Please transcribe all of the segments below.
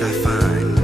I find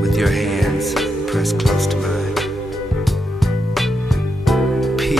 with your hands pressed close to mine. P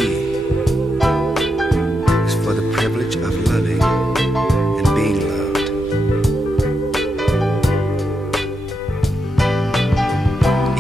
is for the privilege of loving and being loved.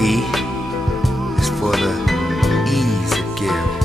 E is for the ease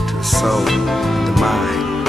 to the soul, the mind.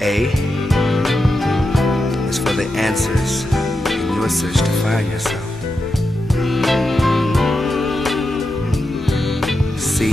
A answers in your search to find yourself. C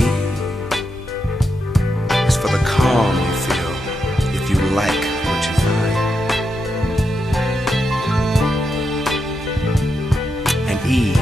is for the calm you feel if you like what you find. And E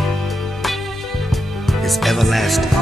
is everlasting.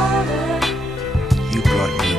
You brought me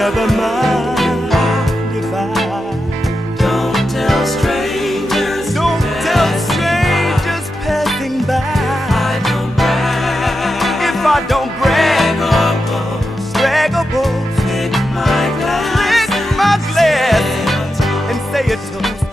never mind if I don't tell strangers. Don't tell strangers passing by. I don't brag. If I don't brag, braggable, braggable. Lick my glass, lick my glass, and say a toast.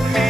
me.